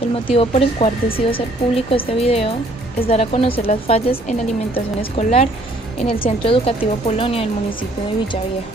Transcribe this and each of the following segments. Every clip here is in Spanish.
El motivo por el cual decido hacer público este video es dar a conocer las fallas en alimentación escolar en el Centro Educativo Polonia del municipio de Villavieja.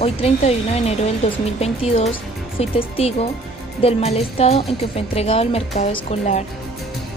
Hoy 31 de enero del 2022 fui testigo del mal estado en que fue entregado el mercado escolar,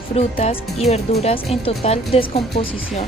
frutas y verduras en total descomposición